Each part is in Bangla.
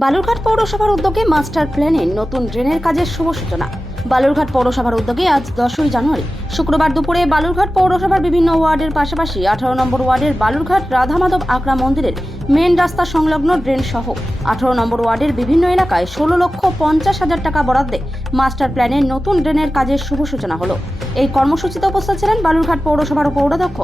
বালুরঘাট পৌরসভার উদ্যোগে মাস্টার প্ল্যানের নতুন ড্রেনের কাজের শুভ সূচনা। বালুরঘাট পৌরসভার উদ্যোগে আজ দশই জানুয়ারি, শুক্রবার দুপুরে বালুরঘাট পৌরসভার বিভিন্ন ওয়ার্ডের পাশাপাশি আঠারো নম্বর ওয়ার্ডের বালুরঘাট রাধামাধব আকরা মন্দিরের মেন রাস্তা সংলগ্ন ড্রেন সহ আঠারো নম্বর ওয়ার্ডের বিভিন্ন এলাকায় ষোলো লক্ষ পঞ্চাশ হাজার টাকা বরাদ্দে মাস্টার প্ল্যানের নতুন ড্রেনের কাজের শুভ সূচনা হলো। এই কর্মসূচিতে উপস্থিত ছিলেন বালুরঘাট পৌরসভার পৌরাধ্যক্ষ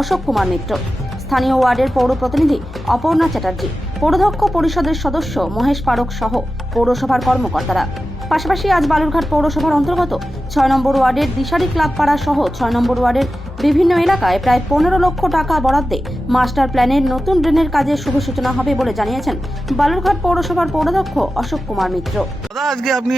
অশোক কুমার মিত্র। স্থানীয় ওয়ার্ডের পৌর প্রতিনিধি অপর্ণা চ্যাটার্জি। পৌরধ্যক্ষ পরিষদের সদস্য মহেশ পারক সহ পৌরসভার কর্মকর্তারা। পাশাপাশি আজ বালুরঘাট পৌরসভার অন্তর্গত ছয় নম্বর ওয়ার্ডের দিশারি ক্লাব পাড়া সহ ছয় নম্বর ওয়ার্ডের বিভিন্ন এলাকায় প্রায় পনেরো লক্ষ টাকা বরাদ্দে মাস্টার প্ল্যানের নতুন ড্রেনের কাজের শুভ সূচনা হবে বলে জানিয়েছেন বালুরঘাট পৌরসভার পৌরধ্যক্ষ অশোক কুমার মিত্র। দাদা আজকে আপনি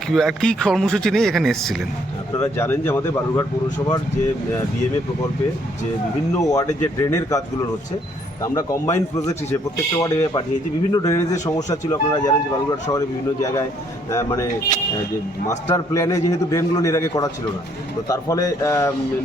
কি- কি কর্মসূচি নিয়ে এখানে এসেছিলেন? আপনারা জানেন যে আমাদের বালুরঘাট পৌরসভার যে বিএমএ প্রকল্পে যে বিভিন্ন ওয়ার্ডে যে ড্রেনের কাজগুলো হচ্ছে আমরা কম্বাইন প্রজেক্ট হিসেবে প্রত্যেকটা ওয়ার্ডে পাঠিয়েছি। বিভিন্ন ড্রেনেজের সমস্যা ছিল আপনারা জানেন যে বালুরঘাট শহরে বিভিন্ন জায়গায় মানে যে মাস্টার প্ল্যানে যেহেতু ড্রেনগুলো এর আগে করা ছিল না তো তার ফলে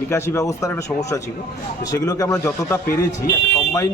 নিকাশি ব্যবস্থার একটা সমস্যা ছিল, তো সেগুলোকে আমরা যতটা পেরেছি, একটা কম্বাইন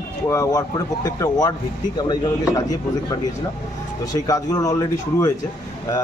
ওয়ার্ড করে প্রত্যেকটা ওয়ার্ড ভিত্তিক আমরা এইভাবে সাজিয়ে প্রজেক্ট পাঠিয়েছিলাম। তো সেই কাজগুলো অলরেডি শুরু হয়েছে।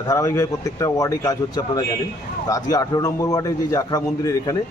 ধারাবাহিকভাবে প্রত্যেকটা ওয়ার্ডেই কাজ হচ্ছে, আপনারা জানেন। তো আজকে আঠেরো নম্বর ওয়ার্ডে যে আখড়া মন্দিরের এখানে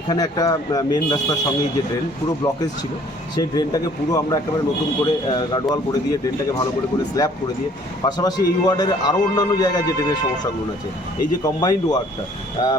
এখানে একটা মেন রাস্তার সঙ্গেই যে ড্রেন পুরো ব্লকেজ ছিল, সেই ড্রেনটাকে পুরো আমরা একেবারে নতুন করে গার্ডওয়াল করে দিয়ে ড্রেনটাকে ভালো করে করে স্ল্যাব করে দিয়ে, পাশাপাশি এই ওয়ার্ডের আরও অন্যান্য জায়গায় যে ড্রেনের সমস্যাগুলো আছে, এই যে কম্বাইন্ড ওয়ার্ডটা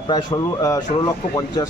প্রায় ষোলো ষোলো লক্ষ পঞ্চাশ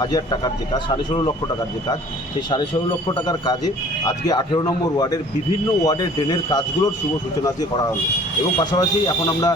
হাজার টাকার যে কাজ, সাড়ে ষোলো লক্ষ টাকার যে কাজ, সেই সাড়ে ষোলো লক্ষ টাকার কাজে আজকে আঠেরো নম্বর ওয়ার্ডের বিভিন্ন ওয়ার্ডের ড্রেনের কাজগুলোর শুভ সূচনা আজকে করা হলো। এবং পাশাপাশি এখন আমরা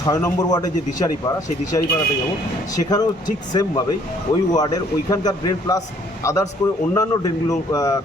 ছয় নম্বর ওয়ার্ডে যে দিশারিপাড়া, সেই দিশারিপাড়াতে যাব। সেখানেও ঠিক সেমভাবেই ওই ওয়ার্ডের ওইখানকার ড্রেন প্লাস আদার্স করে অন্যান্য ড্রেনগুলো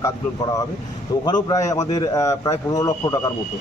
কাজগুলো করা হবে। তো ওখানেও প্রায় আমাদের প্রায় পনেরো লক্ষ টাকার মতো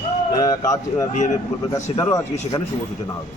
কাজ বিএমএ প্রকল্পের কাজ। সেটারও আজকে সেখানে শুভ সূচনা হবে।